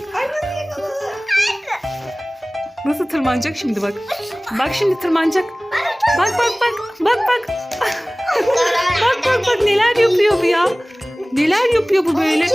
bak. Ay nasıl yakaladı? Nasıl tırmanacak şimdi bak. Bak şimdi tırmanacak. Bak bak bak. Bak bak. Bak bak bak neler yapıyor bu ya. Neler yapıyor bu böyle.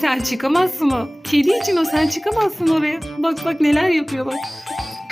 Sen çıkamazsın o. Kedi için o sen çıkamazsın oraya. Bak bak neler yapıyor bak.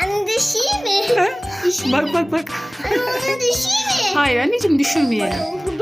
Anne düşeyim mi? Bak bak bak. Anne düşeyim mi? Hayır anneciğim düşürmeyelim.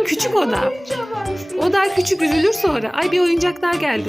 Küçük o da. Oyuncağı varmış. O daha küçük üzülür sonra. Ay bir oyuncaklar geldi.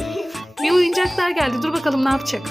Bir oyuncaklar geldi. Dur bakalım ne yapacak.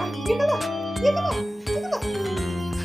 Ah, Yakala. Yakala. Yakala.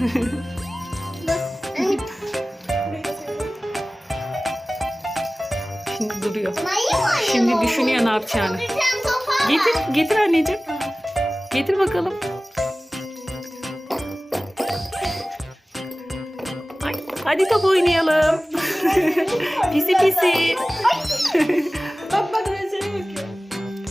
Şimdi duruyor. Şimdi düşünüyor ne yapacağını. Getir, getir anneciğim. Getir bakalım. Ay, hadi top oynayalım. pisi pisi.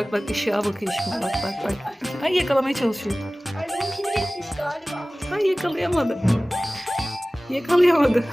Bak bak ışığa bakıyor şimdi. Bak bak bak. Ay yakalamaya çalışıyor. Ay benim pili gitmiş galiba. Ay yakalayamadı. Yakalayamadı.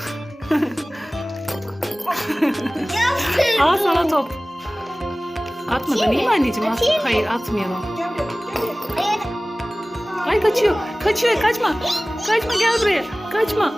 Al sana top. Atmadın iyi mi anneciğim? At. Hayır atmayalım. Ay kaçıyor. Kaçıyor kaçma. Kaçma gel buraya. Kaçma.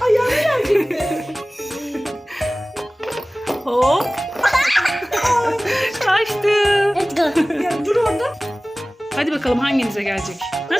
Ay ayağına gelecekti. Hadi bakalım hanginize gelecek? Ha?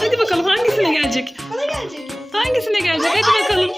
Hadi bakalım hangisine gelecek? Bana gelecek. Hangisine gelecek? Hadi bakalım.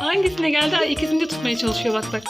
Hangisine geldi? Ay, ikisini de tutmaya çalışıyor bak bak.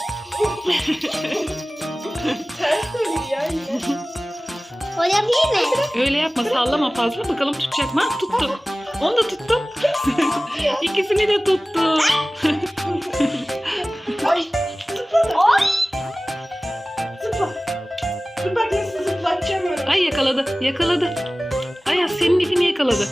Ters ya yine. Yapayım mı? Öyle yapma sallama fazla. Bakalım tutacak mı? Ha, tuttu. Onu da tuttu. İkisini de tuttu. yakaladı. Yakaladı. Ay ya senin ipini yakaladı.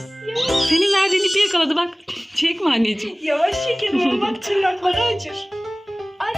Senin verdiğin ipi yakaladı bak. Çekme anneciğim. Yavaş çekelim ama bak tırnakları acır. Ay.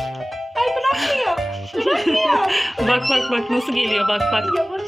Ay bırakmıyor. Bırakmıyor. Bak bak bak nasıl geliyor bak bak. Yavaş.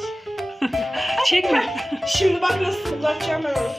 Çekme. Şimdi bak nasıl zıplatacağım ben onu.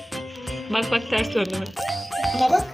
Bak bak ters döndü. Ama bak.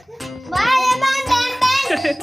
Bana ben ben ben.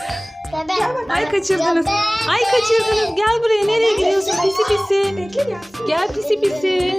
Ben. Ay kaçırdınız. Ay kaçırdınız. Gel buraya. Nereye gidiyorsun pisi pisi? Bekle ya. Gel pisi pisi.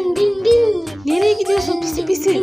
Nereye gidiyorsun pisi pisi?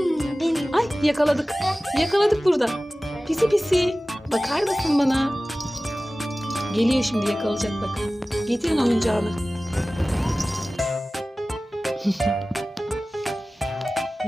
Ay yakaladık. Yakaladık burada. Pisi pisi. Bakar mısın bana? Geliyor şimdi yakalayacak bak. Getirin oyuncağını.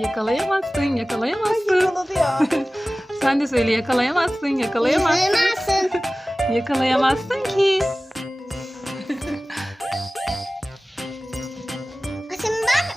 yakalayamazsın, yakalayamazsın. Yakaladı ya. Sen de söyle yakalayamazsın, yakalayamazsın. Yakalayamazsın. Yakalayamazsın ki. Şimdi bak.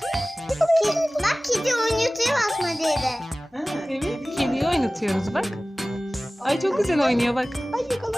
Ki- Bak kedi oynatıyor asma dedi. Evet, kediyi oynatıyoruz bak. Ay çok güzel oynuyor bak. Ay yakaladı.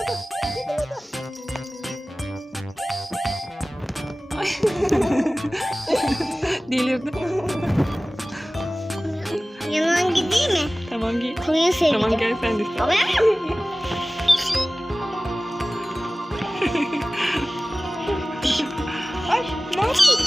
Yakaladı. Ay. Delirdi. Yanına gideyim mi? Tamam gel. Koyun sevdim. Tamam gel sen de. Ay ne yaptın?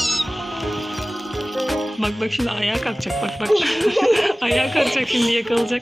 Bak bak şimdi ayağa kalkacak bak bak. ayağa kalkacak şimdi. Yapıyorum.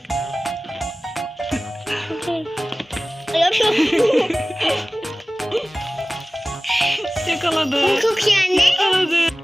Yakaladı. Çok yani. Yakaladı.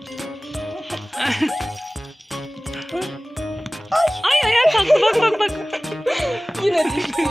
Ay ayağa kalktı bak bak bak. Yine düştü.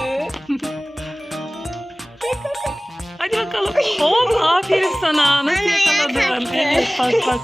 Hadi bakalım. Hop aferin sana. Nasıl yakaladın? Evet bak bak.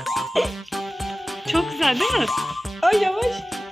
Çok güzel değil mi? Ay yavaş.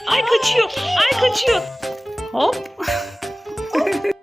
Ay kaçıyor. Ay kaçıyor. Hop.